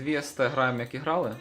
Дві СТ граємо, як і грали.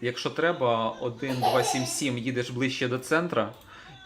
Якщо треба, 1, 2, 7, 7 їдеш ближче до центра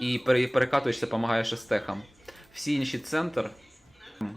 і перекатуєшся, допомагаєш естехам. Всі інші центр,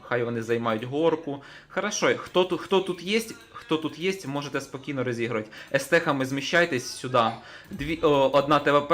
хай вони займають горку. Хорошо, хто тут, хто тут є, хто тут є, можете спокійно розігрувати. Естехами зміщайтесь сюди. Дві, о, одна ТВП,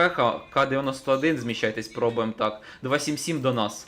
К91, зміщайтесь, пробуємо так. 277 до нас.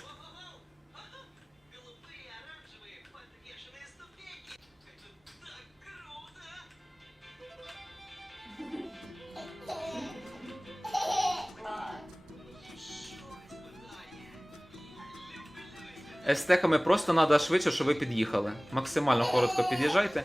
Естехами просто треба швидше, щоб ви під'їхали. Максимально коротко під'їжджайте.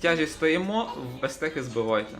Тяжі стоїмо, в естехи збивайте.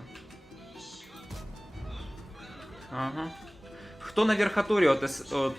Ага. Хто на верхатурі, от, от...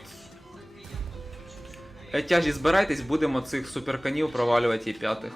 е, тяжі збирайтесь, будемо цих суперканів провалювати і п'ятих.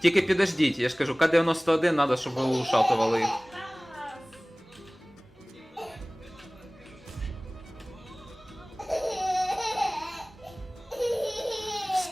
Тільки підождіть, я ж кажу, К-91 треба, щоб ви ушатували їх.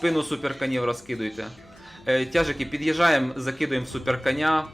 Спину суперканів розкидуйте. Е, Тяжики, під'їжджаємо, закидуємо суперконя,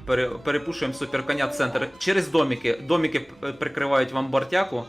перепушуємо суперконя в центр. Через доміки. Доміки прикривають вам бортяку.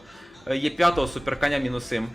Е, Є п'ятого суперконя мінусим.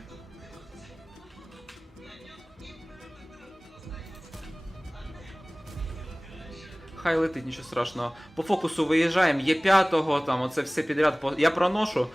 Хай летить, нічого страшного. По фокусу виїжджаємо, є п'ятого, там оце все підряд. Я проношу,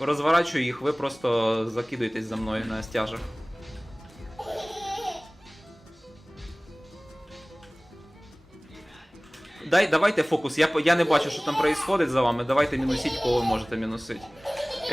розворачую їх, ви просто закидуєтесь за мною на стяжах. Дай, давайте фокус. Я, я не бачу, що там відбувається за вами. Давайте мінусіть, кого ви можете мінусити.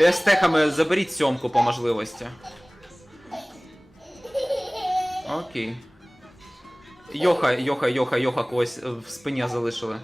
Естехами заберіть сьомку по можливості. Окей. Йоха, йоха, йоха, йоха когось е, в спині залишили.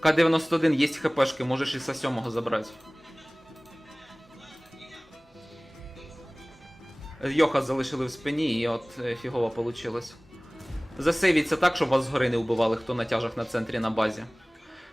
К-91 є хпшки, можеш і со сьомого забрати. Йоха залишили в спині, і от е, фігово получилось. Засейвіться так, щоб вас згори не вбивали, хто на тяжах на центрі на базі.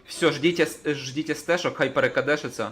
Все, ждіть, ждіть стежок, хай перекадешиться.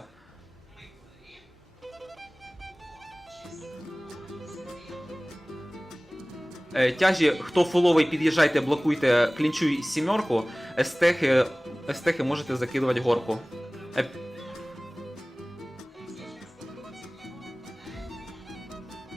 Е, Тяжі, хто фуловий, під'їжджайте, блокуйте, клінчуй сімерку. Естехи, естехи можете закидувати горку.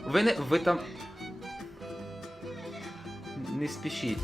Ви не. Ви там. Не спішіть.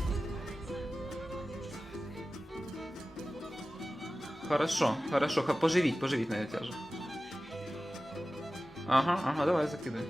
Хорошо, хорошо, поживіть, поживіть на тяжах. Ага, ага, давай закидай.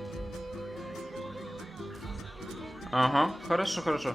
Ага, хорошо, хорошо.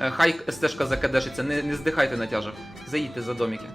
Е, Хай стежка закадешиться, не, не здихайте на тяжах. Заїдьте за домики.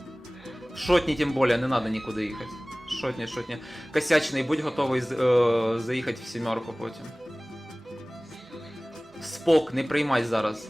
Шотні, тим більше, не треба нікуди їхати. Шотні, шотні. Косячний, будь готовий е, заїхати в сімерку потім. Спок, не приймай зараз.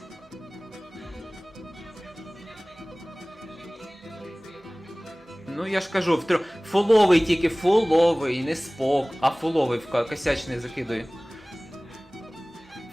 Ну я ж кажу, в тро... фуловий тільки фуловий, не спок, а фуловий в косячний закидуй.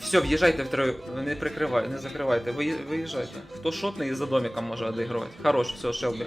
Все, в'їжджайте трою, не прикривай, не закривайте, ви, виїжджайте. Хто шотний за домиком може одігрувати. Хорош, все, Шелбі.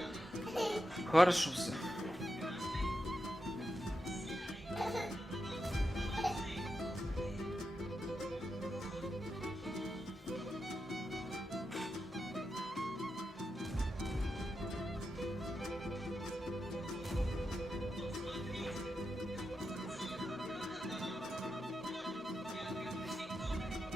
Хорошо все.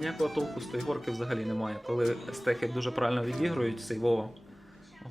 Ніякого толку з тої горки взагалі немає. Коли стехи дуже правильно відігрують сейвово.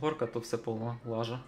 Горка то все повна лажа.